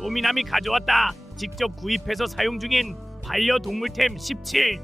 쇼미남이 가져왔다. 직접 구입해서 사용 중인 반려동물템 17.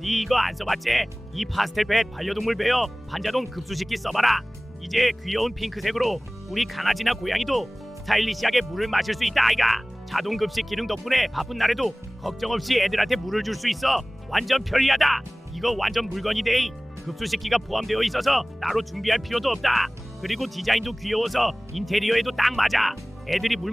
니 이거 안 써봤지? 이 파스텔펫 반려동물 베어 반자동 급수식기 써봐라. 이제 귀여운 핑크색으로 우리 강아지나 고양이도 스타일리시하게 물을 마실 수 있다 아이가. 자동 급식 기능 덕분에 바쁜 날에도 걱정 없이 애들한테 물을 줄 수 있어. 완전 편리하다. 이거 완전 물건이 돼. 급수식기가 포함되어 있어서 따로 준비할 필요도 없다. 그리고 디자인도 귀여워서 인테리어에도 딱 맞아. 애들이 물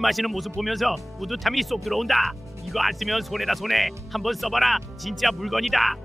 마시는 모습 보면서 뿌듯함이 쏙 들어온다. 이거 안 쓰면 손해다 손해. 한번 써봐라. 진짜 물건이다.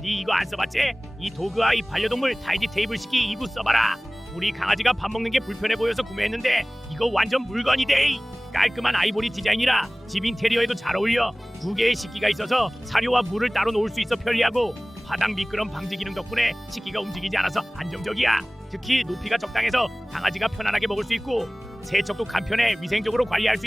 니 이거 안 써봤지? 이 도그와 이 반려동물 타이디 테이블 식기 이구 써봐라. 우리 강아지가 밥 먹는 게 불편해 보여서 구매했는데 이거 완전 물건이 돼. 깔끔한 아이보리 디자인이라 집 인테리어에도 잘 어울려. 두 개의 식기가 있어서 사료와 물을 따로 놓을 수 있어 편리하고 바닥 미끄럼 방지 기능 덕분에 식기가 움직이지 않아서 안정적이야. 특히 높이가 적당해서 강아지가 편안하게 먹을 수 있고 세척도 간편해 위생적으로 관리할 수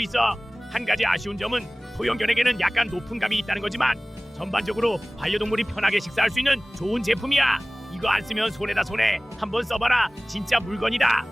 있어. 한 가지 아쉬운 점은 소형견에게는 약간 높은 감이 있다는 거지만 전반적으로 반려동물이 편하게 식사할 수 있는 좋은 제품이야. 이거 안 쓰면 손해다 손해. 한번 써봐라. 진짜 물건이다.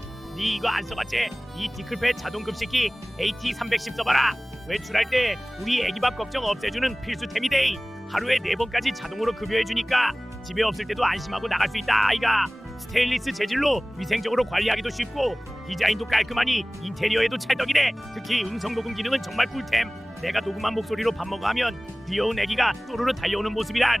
니 이거 안 써봤지? 이 디클펫 자동 급식기 AT310 써봐라. 외출할 때 우리 애기밥 걱정 없애주는 필수템이 돼. 하루에 네 번까지 자동으로 급여해주니까 집에 없을 때도 안심하고 나갈 수 있다 아이가. 스테인리스 재질로 위생적으로 관리하기도 쉽고 디자인도 깔끔하니 인테리어에도 찰떡이네. 특히 음성 녹음 기능은 정말 꿀템. 내가 녹음한 목소리로 밥 먹어 하면 귀여운 애기가 또르르 달려오는 모습이란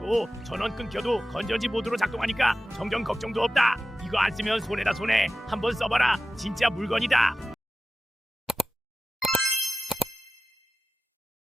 또 전원 끊겨도 건전지 모드로 작동하니까 정전 걱정도 없다. 이거 안 쓰면 손해다 손해. 한번 써봐라. 진짜 물건이다.